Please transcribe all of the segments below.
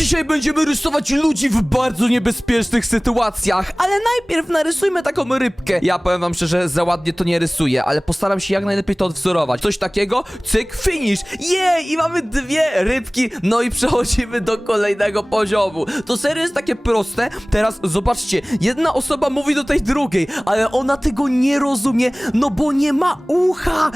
Dzisiaj będziemy rysować ludzi w bardzo niebezpiecznych sytuacjach, ale najpierw narysujmy taką rybkę. Ja powiem wam szczerze, za ładnie to nie rysuję, ale postaram się jak najlepiej to odwzorować. Coś takiego, cyk, finish. Jej, i mamy dwie rybki, no i przechodzimy do kolejnego poziomu. To serio jest takie proste. Teraz zobaczcie, jedna osoba mówi do tej drugiej, ale ona tego nie rozumie, no bo nie ma ucha.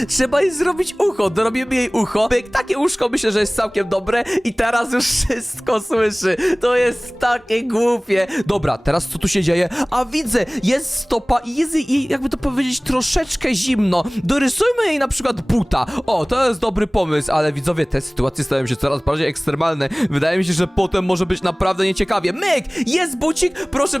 Trzeba jej zrobić ucho, dorobimy jej ucho. Pyk, takie uszko myślę, że jest całkiem dobre i teraz już wszystko słyszy. To jest takie głupie. Dobra, teraz co tu się dzieje? A widzę, jest stopa i jest jej, jakby to powiedzieć, troszeczkę zimno. Dorysujmy jej na przykład buta. O, to jest dobry pomysł, ale widzowie, te sytuacje stają się coraz bardziej ekstremalne. Wydaje mi się, że potem może być naprawdę nieciekawie. Myk! Jest bucik, proszę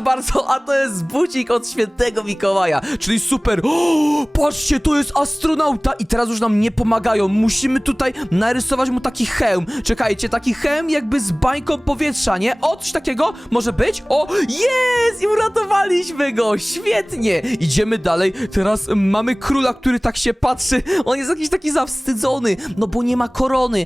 bardzo, a to jest bucik od świętego Mikołaja, czyli super. O, patrzcie, to jest astronauta i teraz już nam nie pomagają. Musimy tutaj narysować mu taki hełm. Czekajcie, taki hełm jakby z bańką powietrza, nie? O, coś takiego może być? O, jest! I uratowaliśmy go! Świetnie! Idziemy dalej. Teraz mamy króla, który tak się patrzy. On jest jakiś taki zawstydzony, no bo nie ma korony.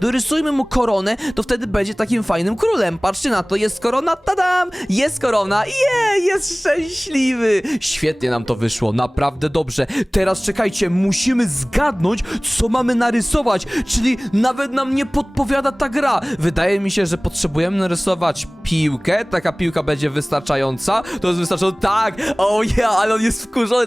Dorysujmy mu koronę, to wtedy będzie takim fajnym królem. Patrzcie na to, jest korona, tadam! Jest korona, jej, jest szczęśliwy! Świetnie nam to wyszło, naprawdę dobrze. Teraz czekajcie, musimy zgadnąć, co mamy narysować, czyli nawet nam nie podpowiada ta gra. Wydaje mi się, że potrzebujemy narysować piłkę, taka piłka będzie wystarczająca. To jest wystarczająco, tak! O ja, ale on jest wkurzony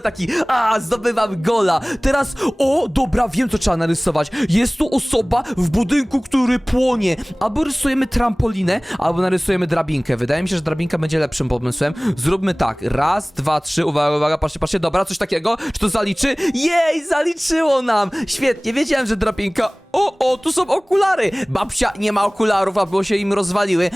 taki, a, zdobywam gola. Teraz, o, dobra, wiem, co trzeba narysować. Jest tu osoba w budynku, który płonie. Albo rysujemy trampolinę, albo narysujemy drabinkę. Wydaje mi się, że drabinka będzie lepszym pomysłem. Zróbmy tak, raz, dwa, trzy, uwaga, uwaga, patrzcie, patrzcie, dobra, coś takiego. Czy to zaliczy? Jej, zaliczyło nam! Świetnie, wiedziałem, że drabinka... O, o, tu są okulary! Babcia nie ma okularów, albo się im rozwaliły.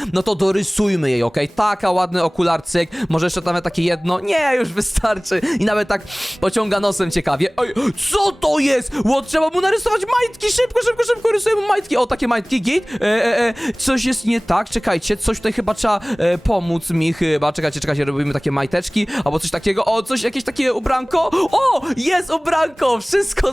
No to dorysujmy jej, okej? Taka ładny okularcyk. Może jeszcze nawet takie jedno? Nie, już wystarczy. I nawet tak pociąga nosem ciekawie. Oj, co to jest? Ło, trzeba mu narysować majtki! Szybko, szybko, szybko rysuję mu majtki. O, takie majtki, git. E, e, e, coś jest nie tak, czekajcie. Coś tutaj chyba trzeba e, pomóc mi chyba. Czekajcie, czekajcie, robimy takie majteczki. Albo coś takiego. O, coś, jakieś takie ubranko. O, jest ubranko! Wszystko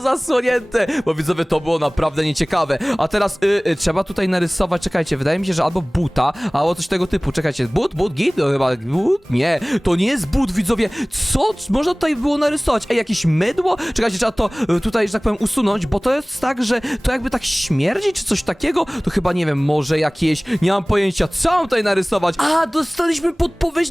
zasłonięte. Bo widzowie, to było naprawdę nieciekawe. A teraz y, y, trzeba tutaj narysować, czekajcie, wydaje mi się, że albo buta, albo coś tego typu. Czekajcie, but, but, git? No chyba but? Nie, to nie jest but, widzowie. Co można tutaj było narysować? Ej, jakieś mydło? Czekajcie, trzeba to y, tutaj, że tak powiem, usunąć, bo to jest tak, że to jakby tak śmierdzi, czy coś takiego? To chyba, nie wiem, może jakieś, nie mam pojęcia, co mam tutaj narysować? A, dostaliśmy podpowiedź,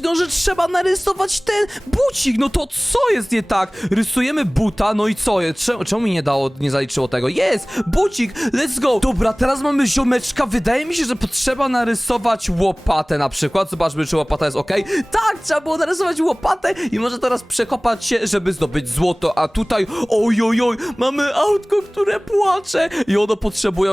no, że trzeba narysować ten bucik, no to co jest nie tak? Rysujemy buta, no i co? Czemu, czemu mi nie dało, nie zaliczyło tego? Jest! Bucik! Let's go! Dobra, teraz mamy ziomeczka. Wydaje mi się, że potrzeba narysować łopatę na przykład. Zobaczmy, czy łopata jest ok. Tak, trzeba było narysować łopatę i może teraz przekopać się, żeby zdobyć złoto. A tutaj, oj, oj, mamy autko, które płacze i ono potrzebuje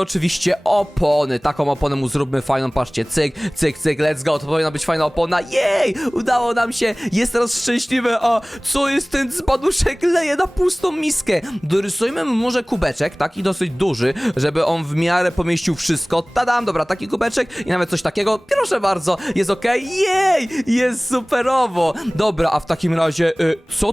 oczywiście opony. Taką oponę mu zróbmy fajną, patrzcie, cyk, cyk, cyk, let's go. To powinna być fajna opona. Jej! Udało nam się, jest teraz szczęśliwe. A co jest ten dzbanuszek? Leje na pustą miskę. Dorysujmy może kubeczek, taki dosyć duży, żeby on w miarę pomieścił wszystko. Tadam, dobra, taki kubeczek i nawet coś takiego. Proszę bardzo, jest ok. Jej! Jest superowo. Dobra, a w takim razie, y, co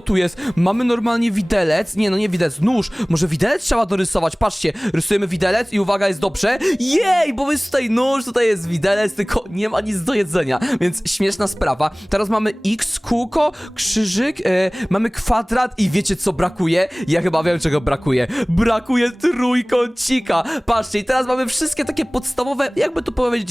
tu jest? Mamy normalnie widelec. Nie, no nie widelec, nóż. Może widelec trzeba dorysować. Patrzcie, rysujemy widelec i uwaga, jest dobrze. Jej, bo jest tutaj nóż, tutaj jest widelec, tylko nie ma nic do jedzenia, więc śmieszna sprawa. Teraz mamy X, kółko, krzyżyk, y, mamy kwadrat i wiecie co brakuje? Ja chyba wiem czego brakuje. Brakuje trójkącika. Patrzcie, i teraz mamy wszystkie takie podstawowe, jakby to powiedzieć,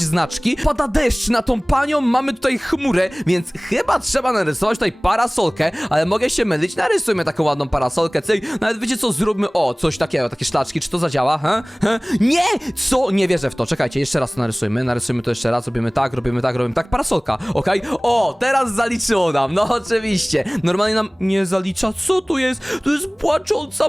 znaczki. Pada deszcz na tą panią, mamy tutaj chmurę, więc chyba trzeba narysować tutaj parasolkę, ale mogę się mylić, narysujmy taką ładną parasolkę, cyk. Nawet wiecie co, zróbmy, o, coś takiego, takie szlaczki, czy to zadziała, he? he? Nie! Co? Nie wierzę w to, czekajcie, jeszcze raz to narysujmy, narysujmy to jeszcze raz, robimy tak, robimy tak, robimy tak, parasolka, okej? O, teraz zaliczyło nam, no oczywiście. Normalnie nam nie zalicza, co tu jest? To jest płacząca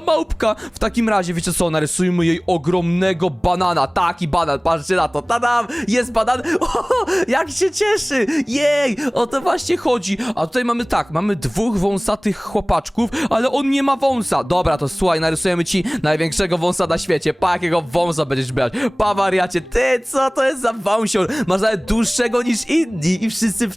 małpka. W takim razie, wiecie co, narysujmy jej ogromnego banana, taki banan, patrzcie na to, tadam, jest banan, o, jak się cieszy, jej, o to właśnie chodzi. A tutaj mamy tak, mamy dwóch wąsatych chłopaczków, ale on nie ma wąsa. Dobra, to słuchaj, narysujemy ci największego wąsa na świecie, pa jakiego wąsa będziesz brać, pa wariacie, ty, co to jest za wąsior? Masz nawet dłuższego niż inni i wszyscy w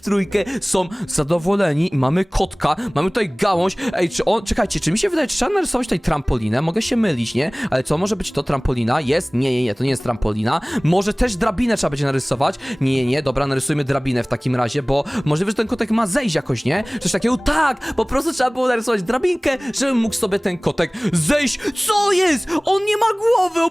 trójkę są zadowoleni. Mamy kotka, mamy tutaj gałąź, ej, czy on, czekajcie, czy mi się wydaje, czy trzeba narysować tutaj trampolinę? Mogę się mylić, nie? Ale co, może być to trampolina? Trampolina, jest? Nie, nie, nie, to nie jest trampolina. Może też drabinę trzeba będzie narysować? Nie, nie, nie, dobra, narysujmy drabinę w takim razie, bo możliwe, że ten kotek ma zejść jakoś, nie? Coś takiego, tak, po prostu trzeba było narysować drabinkę, żeby mógł sobie ten kotek zejść. Co jest? On nie ma głowy, on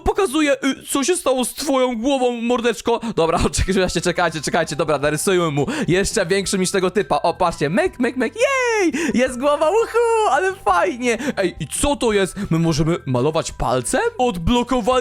pokazuje, y, co się stało z twoją głową, mordeczko. Dobra, oczywiście, czekajcie, czekajcie, dobra, narysujmy mu jeszcze większy niż tego typa. O, patrzcie, mek, mek, mek, jej! Jest głowa, uhu, ale fajnie. Ej, i co to jest? My możemy malować palcem?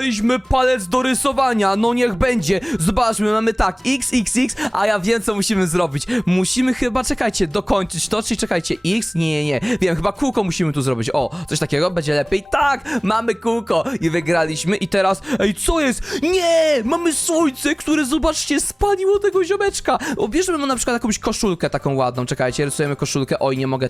Odblokowaliśmy palec do rysowania, no niech będzie. Zobaczmy, mamy tak, x, x, x, a ja wiem, co musimy zrobić. Musimy chyba, czekajcie, dokończyć to, czyli czekajcie, x, nie, nie, nie, wiem, chyba kółko musimy tu zrobić. O, coś takiego, będzie lepiej. Tak, mamy kółko i wygraliśmy i teraz, ej, co jest? Nie, mamy słońce, które, zobaczcie, spaliło tego ziomeczka. Obierzmy mu na przykład jakąś koszulkę taką ładną, czekajcie, rysujemy koszulkę, oj, nie mogę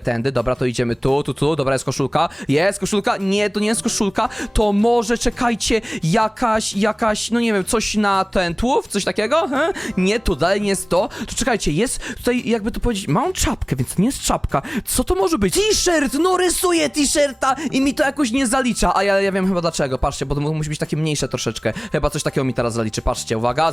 tędy, dobra, to idziemy tu, tu, tu, dobra, jest koszulka, jest koszulka, nie, to nie jest koszulka, to może, czekajcie, jakaś, jakaś, no nie wiem, coś na ten tłów, coś takiego, he? Nie, to dalej nie jest to, to czekajcie, jest tutaj, jakby to powiedzieć, mam czapkę, więc nie jest czapka, co to może być? T-shirt, no rysuję t-shirta i mi to jakoś nie zalicza, a ja, ja wiem chyba dlaczego, patrzcie, bo to mu- musi być takie mniejsze troszeczkę, chyba coś takiego mi teraz zaliczy, patrzcie, uwaga,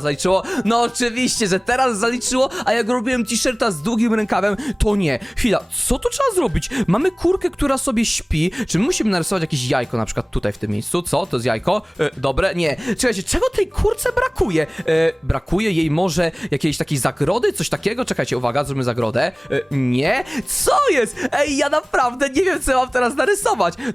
zaliczyło, no oczywiście, że teraz zaliczyło, a jak robiłem t-shirta z długim rękawem, to nie, chwila, co tu trzeba zrobić? Mamy kurkę, która sobie śpi, czy my musimy narysować jakieś jajko na przykład tutaj w tym miejscu, co, to jest jajko? E, dobre, nie, czekajcie, czego tej kurce brakuje? E, brakuje jej może jakiejś takiej zagrody, coś takiego? Czekajcie, uwaga, zróbmy zagrodę. E, nie? Co jest? Ej, ja naprawdę nie wiem, co mam teraz narysować.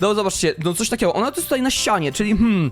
No zobaczcie, no coś takiego, ona to jest tutaj na ścianie, czyli hmm...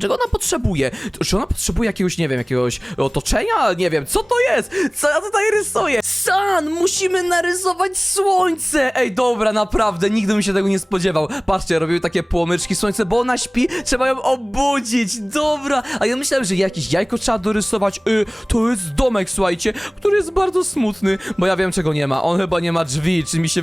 Czego ona potrzebuje? Czy ona potrzebuje jakiegoś, nie wiem, jakiegoś otoczenia? Nie wiem, co to jest? Co ja tutaj rysuję? Sun! Musimy narysować słońce! Ej, dobra, naprawdę, nigdy bym się tego nie spodziewał. Patrzcie, robiły takie płomyczki słońce, bo ona śpi, trzeba ją obudzić. Dobra, a ja myślałem, że jakieś jajko trzeba dorysować. Y, to jest domek, słuchajcie, który jest bardzo smutny, bo ja wiem, czego nie ma. On chyba nie ma drzwi, czy mi się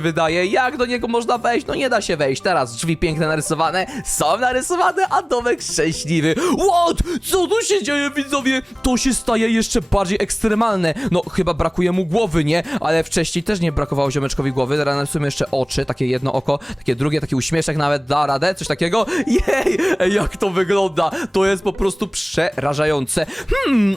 wydaje. Jak do niego można wejść? No nie da się wejść. Teraz drzwi piękne narysowane, są narysowane, a domek szczęśliwy. What? Co tu się dzieje, widzowie? To się staje jeszcze bardziej ekstremalne. No, chyba brakuje mu głowy, nie? Ale wcześniej też nie brakowało ziomeczkowi głowy. Teraz narysujemy jeszcze oczy, takie jedno oko, takie drugie, taki uśmieszek nawet da radę, coś takiego. Jej! Ej, jak to wygląda? To jest po prostu przerażające. Hmm,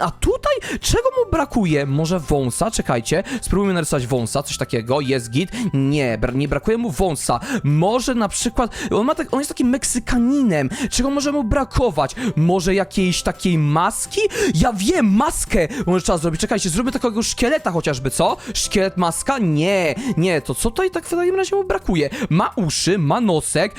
a tutaj czego mu brakuje? Może wąsa? Czekajcie, spróbujmy narysować wąsa, coś takiego. Jest git? Nie, nie brakuje mu wąsa. Może na przykład, on ma tak, on jest takim Meksykaninem. Czego może mu brakować? Może jakiejś takiej maski? Ja wiem, maskę może trzeba zrobić. Czekajcie, zróbmy takiego szkieleta chociażby, co? Szkielet, maska? Nie, nie, to co tutaj tak w takim razie mu brakuje? Ma uszy, ma nosek,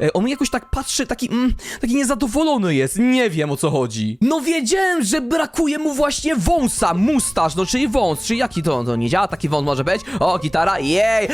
e, on jakoś tak patrzy, taki, mm, taki niezadowolony jest, nie wiem o co chodzi. No wiedziałem, że brakuje mu właśnie wąsa, mustaż, no czyli wąs, czyli jaki to, to nie działa, taki wąs może być? O, gitara, jej,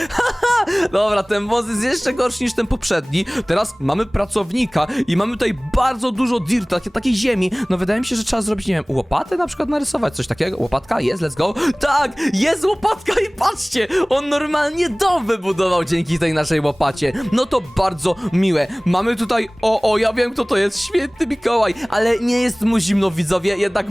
dobra, ten wąs jest jeszcze gorszy niż ten poprzedni, teraz mamy pracownika i mamy tutaj bardzo dużo dirta, takiej, takiej ziemi, no wydaje mi się, że trzeba zrobić, nie wiem, łopatę na przykład narysować, coś takiego, łopatka, jest, let's go, tak, jest łopatka i patrzcie, on normalnie dom wybudował dzięki tej naszej łopacie, no to bardzo miłe, mamy tutaj, o, o, ja wiem kto to jest, święty Mikołaj, ale nie jest mu zimno, widzowie, jednak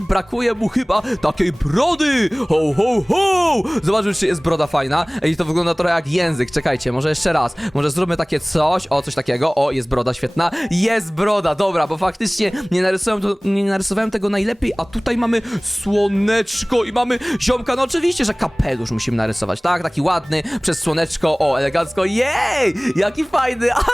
brakuje mu chyba takiej brody, ho, ho, ho, zobaczmy, czy jest broda fajna, i to wygląda trochę jak język, czekajcie, może jeszcze raz, może zróbmy takie coś, o, coś takiego, o, jest broda, świetna, jest broda, dobra, bo faktycznie nie narysowałem, to, nie narysowałem tego najlepiej, a tutaj mamy słoneczko i mamy ziomka, no oczywiście, że kapelusz musimy narysować, tak, taki ładny, przez słoneczko, o, elegancko, jej, jaki fajny, a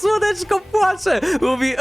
słoneczko płacze, mówi,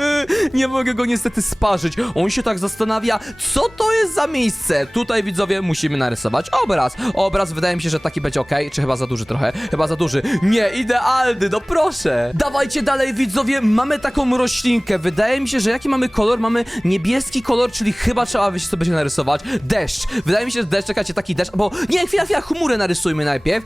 nie mogę go niestety sparzyć, on się tak zastanawia, co to jest za miejsce, tutaj widzowie musimy narysować obraz, obraz wydaje mi się, że taki będzie ok, czy chyba za duży trochę, chyba za duży, nie, idealny, no proszę, dawajcie dalej widzowie, mamy taką roślinkę, wydaje mi się, że jaki mamy kolor, mamy niebieski kolor, czyli chyba trzeba by się sobie narysować, deszcz, wydaje mi się, że deszcz, czekajcie, taki deszcz, bo, nie, chwila, chwila, chmurę narysujmy najpierw,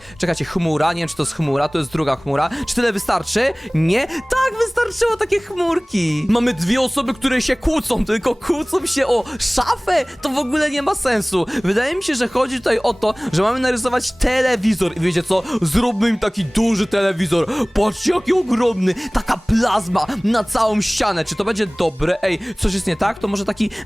czekajcie, chmura, nie wiem, czy to jest chmura, to jest druga chmura, czy tyle wystarczy? Nie? Tak, wystarczyło takie chmurki. Mamy dwie osoby, które się kłócą, tylko kłócą się o szafę, to w ogóle nie ma sensu. Wydaje mi się, że chodzi tutaj o to, że mamy narysować telewizor. I wiecie co, zróbmy im taki duży telewizor, patrzcie jaki ogromny, taka plazma na całą ścianę, czy to będzie dobre? Ej, coś jest nie tak? To może taki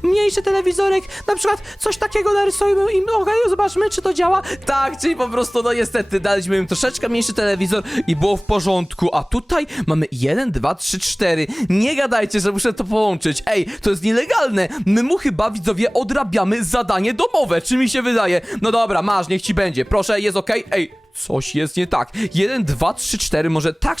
mniejszy telewizorek, na przykład coś takiego narysujmy im, okej, zobaczmy, czy to działa. Tak, tak, czyli po prostu, no niestety, daliśmy im troszeczkę mniejszy telewizor i było w porządku, a tutaj mamy 1, 2, 3, 4. Nie gadajcie, że muszę to połączyć. Ej, to jest nielegalne. My mu chyba, widzowie, odrabiamy zadanie domowe, czy mi się wydaje? No dobra, masz, niech ci będzie. Proszę, jest okej? Ej, Coś jest nie tak. 1, 2, 3, 4, może tak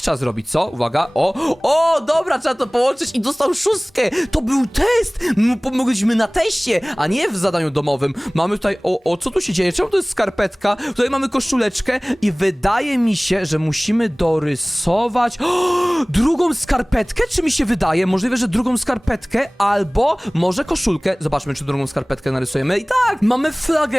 trzeba zrobić, co? Uwaga, o, o, dobra, trzeba to połączyć i dostał szóstkę. To był test. Pomogliśmy na teście, a nie w zadaniu domowym. Mamy tutaj, o, o, co tu się dzieje? Czemu to jest skarpetka? Tutaj mamy koszuleczkę i wydaje mi się, że musimy dorysować o, drugą skarpetkę, czy mi się wydaje? Możliwe, że drugą skarpetkę albo może koszulkę. Zobaczmy, czy drugą skarpetkę narysujemy. I tak, mamy flagę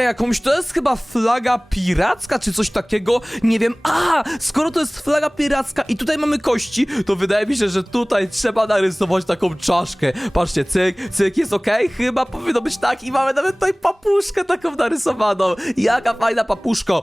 jakąś. To jest chyba flaga piracka, czy coś takiego. Nie wiem. A, skoro to jest flaga piracka i tutaj mamy kości, to wydaje mi się, że tutaj trzeba narysować taką czaszkę. Patrzcie, cyk, cyk, jest okej? Chyba powinno być tak i mamy nawet tutaj papuszkę taką narysowaną. Jaka fajna papuszka. O,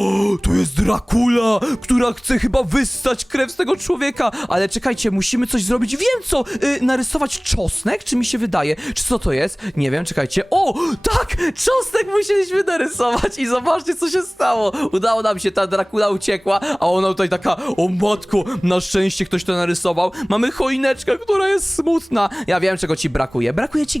to jest Dracula, która chce chyba wyssać krew z tego człowieka. Ale czekajcie, musimy coś zrobić. Wiem co, y, narysować czosnek, czy mi się wydaje? Czy co to jest? Nie wiem, czekajcie. O, tak, czosnek musieliśmy narysować i zobaczcie, co się stało. Udało nam się, ta Dracula uciekła, a ona tutaj taka, o matko, na szczęście ktoś to narysował. Mamy choineczkę, która jest smutna. Ja wiem, czego ci brakuje. Brakuje ci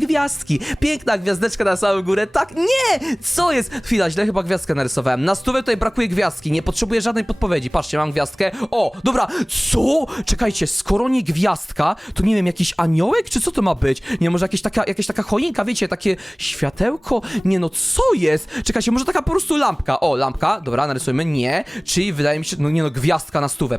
gwiazdki. Piękna gwiazdeczka na samą górę. Tak, nie! Co jest? Chwila, źle chyba gwiazdkę narysowałem. Na stówę tutaj brakuje gwiazdki. Nie potrzebuję żadnej podpowiedzi. Patrzcie, mam gwiazdkę. O, dobra. Co? Czekajcie, skoro nie gwiazdka, to nie wiem, jakiś aniołek, czy co to ma być? Nie, może jakieś taka, jakaś taka choinka, wiecie, takie światełko? Nie no, co jest? Czekajcie, może taka po prostu lampka. O, lampka, dobra, narysujmy. Nie, czyli wydaje mi się, no nie no, gwiazdka na stówę.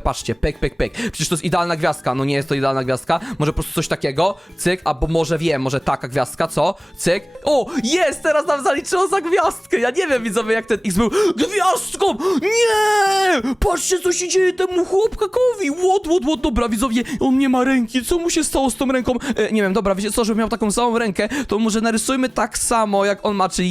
Patrzcie, pek, pek, pek. Przecież to jest idealna gwiazdka. No nie jest to idealna gwiazdka. Może po prostu coś takiego. Cyk, albo może wiem, może taka gwiazdka, co? Cyk. O, jest! Teraz nam zaliczono za gwiazdkę. Ja nie wiem, widzowie, jak ten X był gwiazdką! Nie! Patrzcie, co się dzieje temu chłopkakowi! Łot, łot, łot, dobra, widzowie, on nie ma ręki. Co mu się stało z tą ręką? E, nie wiem, dobra, wiecie co, żeby miał taką samą rękę, to może narysujmy tak samo, jak on ma, czyli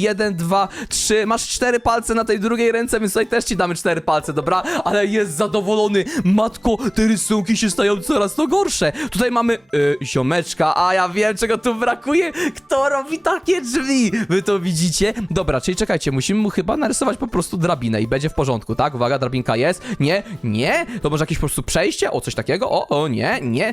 jeden, dwa, trzy. Masz cztery palce na tej drugiej ręce, więc tutaj też ci damy cztery palce, dobra? Ale jest zadowolony. Matko, te rysunki się stają coraz to gorsze. Tutaj mamy e, ziomeczka, a ja wiem, czego tu brakuje. Kto robi takie drzwi? Wy to widzicie? Dobra, czyli czekajcie, musimy mu chyba narysować po prostu drabinę i będzie w porządku, tak? Uwaga, drabinka jest. Nie, nie. To może jakieś po prostu przejście? O, coś takiego? O, o, nie, nie.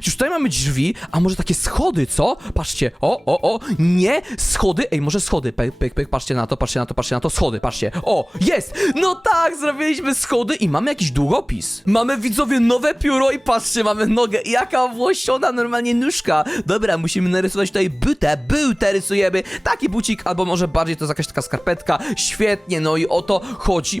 Już tutaj mamy drzwi, a może takie schody, co? Patrzcie. O, o, o. Nie, schody. Ej, może schody. Pyk, pyk, pyk. Patrzcie na to, patrzcie na to, patrzcie na to. Schody, patrzcie. O, jest. No tak, zrobiliśmy schody i mamy jakiś długopis. Mamy, widzowie, nowe pióro i patrzcie, mamy nogę. Jaka włosiona normalnie nóżka. Dobra, musimy narysować tutaj butę. Butę rysujemy. Taki bucik, albo może bardziej to jest jakaś taka skarpetka. Świetnie, no i o to chodzi.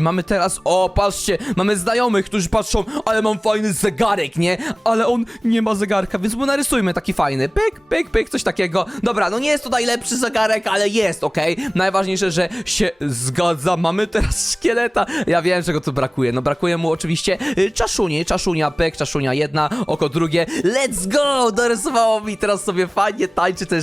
Mamy teraz, o, patrzcie, mamy znajomych, którzy patrzą, ale mam fajny zegarek, nie? Ale on nie ma zegarka, więc mu narysujmy taki fajny. Pyk, pyk, pyk, coś takiego. Dobra, no nie jest to najlepszy zegarek, ale jest, okej? Najważniejsze, że się zgadza. Mamy teraz szkieleta. Ja wiem, czego brakuje. No brakuje mu oczywiście y, czaszuni. Czaszunia, pyk, czaszunia jedna, oko drugie. Let's go! Dorysowało mi teraz sobie fajnie tańczy ten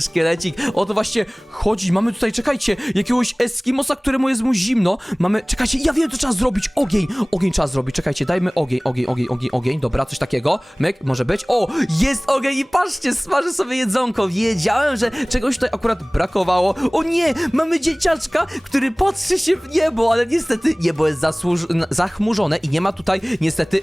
szkielecik. O to właśnie chodzi. Mamy tutaj, czekajcie, jakiegoś Eskimosa, któremu jest mu zimno. Mamy, czekajcie, ja wiem, co trzeba zrobić. Ogień, ogień trzeba zrobić. Czekajcie, dajmy ogień, ogień, ogień, ogień, ogień. Dobra, coś takiego. Myk, może być. O, jest ogień i patrzcie, smażę sobie jedzonko. Wiedziałem, że czegoś tutaj akurat brakowało. O nie, mamy dzieciaczka, który patrzy się w niebo, ale niestety niebo jest zasłuż- zachmurzone i nie ma tutaj niestety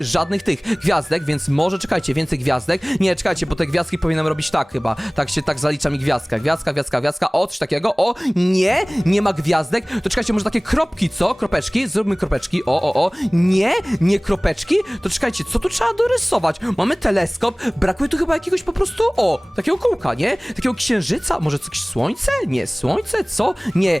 żadnych tych gwiazdek, więc może czekajcie, więcej gwiazdek. Nie, czekajcie, bo te gwiazdki powinienem robić tak chyba. Tak się tak zalicza mi gwiazdka. Gwiazdka, gwiazdka, gwiazdka. O, coś takiego. O, nie, nie ma gwiazdek. To czekajcie, może takie kropki, co? Kropeczki, zróbmy kropeczki. O, o, o. Nie, nie kropeczki. To czekajcie, co tu trzeba dorysować? Mamy teleskop. Brakuje tu chyba jakiegoś po prostu, o, takiego kółka, nie? Takiego księżyca. Może coś słońce? Nie, słońce, co? Nie,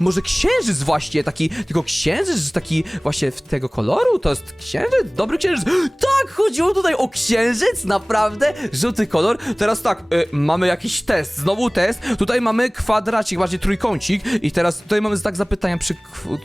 może księżyc właśnie, taki, tylko księżyc taki właśnie w tego koloru? To jest księżyc? Dobry księżyc. Tak, chodziło tutaj o księżyc, naprawdę? Żółty kolor. Teraz tak, y, mamy jakiś test, znowu test. Tutaj mamy kwadracik, bardziej trójkącik i teraz tutaj mamy znak zapytania przy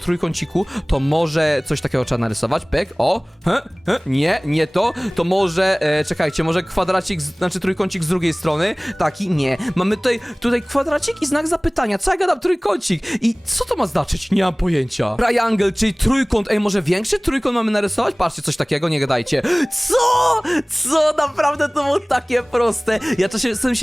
trójkąciku, to może coś takiego trzeba narysować, pyk, o, he, he, nie, nie to, to może, e, czekajcie, może kwadracik, znaczy trójkącik z drugiej strony, taki, nie. Mamy tutaj, tutaj kwadracik i znak zapytania, co ja gadam trójkącik i co to ma znaczyć? Nie mam pojęcia. Triangle, czyli trójkąt, ej, może większy najważniejszy trójkąt mamy narysować? Patrzcie, coś takiego, nie gadajcie. Co? Co? Naprawdę to było takie proste. Ja to się,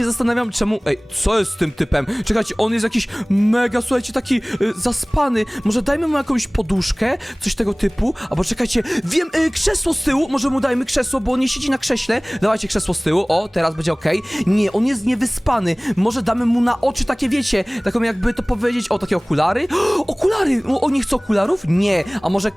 zastanawiam, czemu... Ej, co jest z tym typem? Czekajcie, on jest jakiś mega, słuchajcie, taki y, zaspany. Może dajmy mu jakąś poduszkę, coś tego typu, albo czekajcie, wiem, y, krzesło z tyłu, może mu dajmy krzesło, bo on nie siedzi na krześle. Dawajcie krzesło z tyłu, o, teraz będzie okej. Nie, on jest niewyspany. Może damy mu na oczy takie, wiecie, taką jakby to powiedzieć, o, takie okulary. Okulary! O, on nie chce okularów? Nie. A może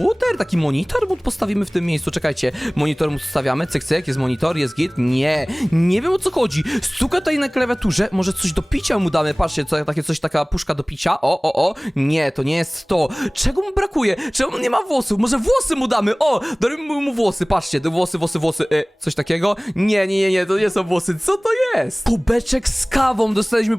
komputer? Taki monitor mu postawimy w tym miejscu. Czekajcie, monitor mu stawiamy, cyk, cyk, jest monitor, jest git. Nie, nie wiem o co chodzi. Stuka tutaj na klawiaturze, może coś do picia mu damy. Patrzcie, co, takie coś, taka puszka do picia. O, o, o. Nie, to nie jest to. Czego mu brakuje? Czemu nie ma włosów? Może włosy mu damy? O, damy mu włosy, patrzcie, włosy, włosy, włosy. E, coś takiego? Nie, nie, nie, nie, to nie są włosy. Co to jest? Kubeczek z kawą, dostaliśmy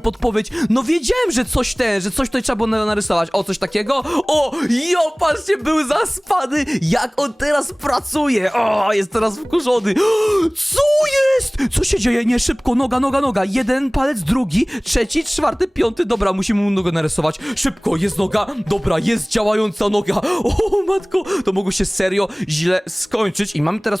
podpowiedź. No wiedziałem, że coś ten, że coś tutaj trzeba było na- narysować. O, coś takiego? O, jo, patrzcie, był zaspany. Jak on teraz pracuje. O, jest teraz wkurzony. Co jest? Co się dzieje? Nie, szybko, noga, noga, noga. Jeden palec, drugi, trzeci, czwarty, piąty. Dobra, musimy mu nogę narysować. Szybko, jest noga. Dobra, jest działająca noga. O, matko, to mogło się serio źle skończyć. I mamy teraz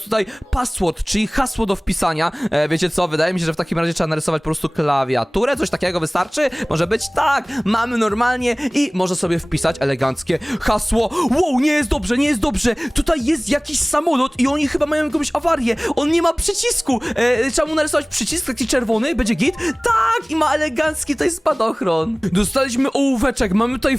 tutaj password, czyli hasło do wpisania. E, wiecie co, wydaje mi się, że w takim razie trzeba narysować po prostu klawiaturę. Coś takiego wystarczy? Może być tak. Mamy normalnie i może sobie wpisać eleganckie hasło. Wow, nie jest dobrze, nie jest dobrze. Tutaj jest jakiś samolot i oni chyba mają jakąś awarię. On nie ma przycisku. E, trzeba mu narysować przycisk taki czerwony, będzie git. Tak, i ma elegancki tutaj spadochron. Dostaliśmy ołóweczek, mamy tutaj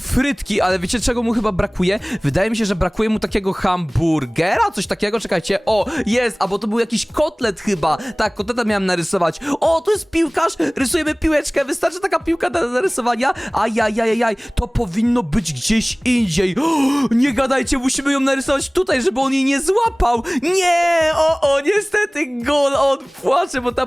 frytki, ale wiecie czego mu chyba brakuje? Wydaje mi się, że brakuje mu takiego hamburgera, coś takiego, czekajcie. O, jest, albo to był jakiś kotlet chyba. Tak, kotleta miałem narysować. O, to jest piłkarz, rysujemy piłeczkę, wystarczy taka piłka do narysowania. Ajajajajaj, to powinno być gdzieś indziej. O, nie gadajcie, musimy ją narysować tutaj, żeby on jej nie złapał. Nie, o, o, niestety gol, on płacze, bo ta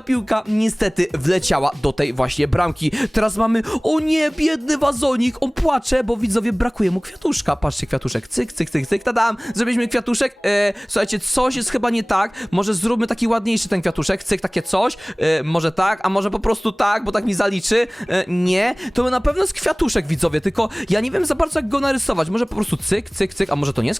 piłka niestety wleciała do tej właśnie bramki. Teraz mamy, o nie, biedny wazonik, on płacze, bo widzowie brakuje mu kwiatuszka. Patrzcie, kwiatuszek, cyk, cyk, cyk, cyk, tadam, zrobiliśmy kwiatuszek. E, słuchajcie, coś jest chyba nie tak, może zróbmy taki ładniejszy ten kwiatuszek, cyk, takie coś, e, może tak, a może po prostu tak, bo tak mi zaliczy. E, nie, to na pewno jest kwiatuszek, widzowie, tylko ja nie wiem za bardzo jak go narysować, może po prostu cyk, cyk, cyk, a może to nie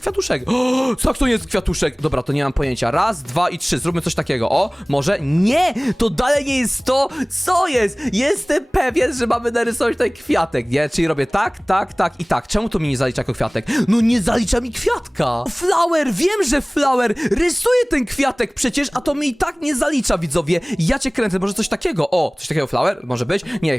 kwiatuszek? O, tak to jest kwiatuszek, dobra, to nie mam pojęcia, raz, dwa i trzy, zróbmy coś takiego, o, może, nie, to dalej nie jest to, co jest, jestem pewien, że mamy narysować tutaj kwiatek, nie, czyli robię tak, tak, tak i tak, czemu to mi nie zalicza jako kwiatek? No nie zalicza mi kwiatka, flower, wiem, że flower, rysuję ten kwiatek przecież, a to mi i tak nie zalicza, widzowie, ja cię kręcę, może coś takiego, o, coś takiego flower, może być? Nie,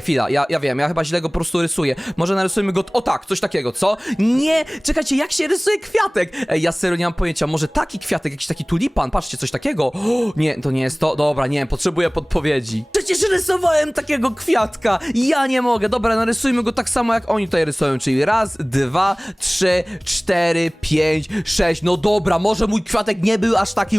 chwila, ja, ja wiem, ja chyba źle go po prostu rysuję, może narysujmy go, o tak, coś takiego, co? Nie, czekajcie, jak się rysuje kwiatek? Ej, ja serio nie mam pojęcia, może taki kwiatek, jakiś taki tulipan, patrzcie, coś takiego, o, nie, to nie jest to, dobra, nie, potrzebuję podpowiedzi. Przecież rysowałem takiego kwiatka, ja nie mogę, dobra, narysujmy go tak samo, jak oni tutaj rysują, czyli raz, dwa, trzy, cztery, pięć, sześć, no dobra, może mój kwiatek nie był aż taki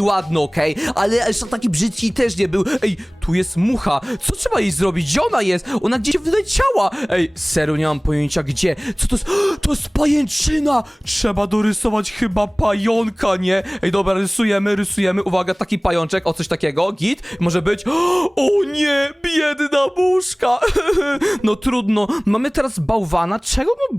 ładny, okej, ale aż taki brzydki też nie był, ej, tu jest mucha, co trzeba jej zrobić, gdzie ona jest, ona gdzieś wyleciała, ej, serio, nie mam pojęcia gdzie, co to jest, to jest pajęczyna, trzeba dorysować chyba pająka, nie, ej, dobra, rysujemy, rysujemy, uwaga, taki pajączek, o coś takiego, git, może być, o nie, biedna muszka, no trudno, mamy teraz bałwana, czego mu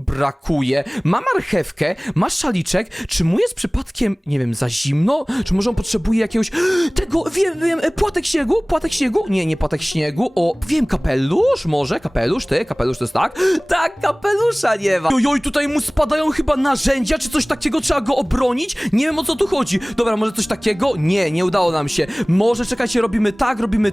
brakuje, ma marchewkę, ma szaliczek, czy mu jest przypadkiem, nie wiem, za zimno, czy może on potrzebuje jakiegoś, tego, wiem, wiem, płatek śniegu, płatek śniegu, nie, nie płatek śniegu, o, wiem, kapelusz, może, kapelusz, ty, kapelusz to jest tak, tak, kapelusza nie ma, ojoj, tutaj mu spadają chyba narzędzia, czy coś takiego, trzeba go obronić, nie wiem o co tu chodzi, dobra, może coś takiego, nie, nie udało nam się, może, czekajcie, robimy tak, robimy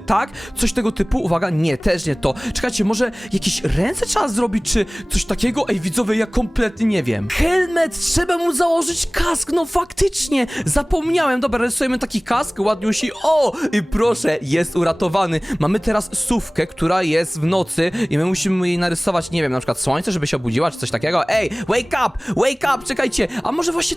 tak, coś tego typu, uwaga, nie, też nie to, czekajcie, może jakieś ręce trzeba zrobić, czy coś takiego, ej, widzowie, ja kompletnie nie wiem, helmet, trzeba mu założyć kask, no faktycznie, zapomniałem, dobra, rysujemy taki kask, ładniusi, o, i proszę, jest uratowany, mamy teraz sówkę, która jest w nocy i my musimy jej narysować, nie wiem, na przykład słońce, żeby się obudziła, czy coś takiego, ej, wake up, wake up, czekajcie, a może właśnie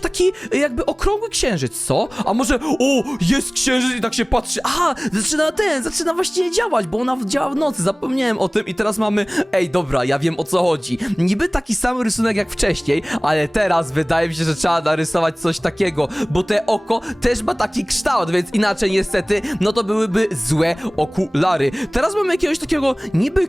taki jakby okrągły księżyc, co? A może, o, jest księżyc i tak się patrzy, aha, zaczyna ten, zaczyna właśnie działać, bo ona działa w nocy, zapomniałem o tym i teraz mamy, ej, dobra, ja wiem o co chodzi, niby taki sam rysunek jak wcześniej, ale teraz wydaje mi się, że trzeba narysować coś takiego, bo te oko też ma taki kształt, więc inaczej niestety, no to byłyby złe okulary. Teraz mamy jakiegoś takiego niby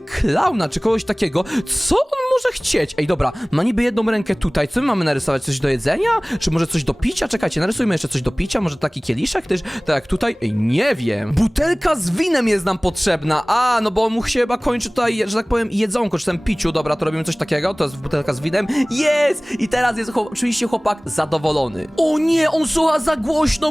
klauna, czy kogoś takiego. Co on może chcieć? Ej, dobra, ma niby jedną rękę tutaj. Co my mamy narysować? Coś do jedzenia? Czy może coś do picia? Czekajcie, narysujmy jeszcze coś do picia. Może taki kieliszek też? Tak tutaj? Ej, nie wiem. Butelka z winem jest nam potrzebna. A, no bo mu się chyba kończy tutaj, że tak powiem, jedzonko, czy piciu. Dobra, to robimy coś takiego. To jest butelka z winem. Jest! I teraz jest chłop, oczywiście chłopak zadowolony. O nie, on słucha za głośno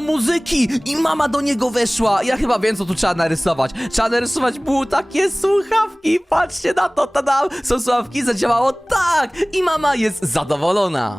muzyki i mama do niego weszła. Ja chyba wiem, co tu trzeba narysować. Trzeba narysować mu takie słuchawki. Patrzcie na to, tada! Są słuchawki, zadziałało tak! I mama jest zadowolona.